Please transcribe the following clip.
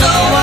so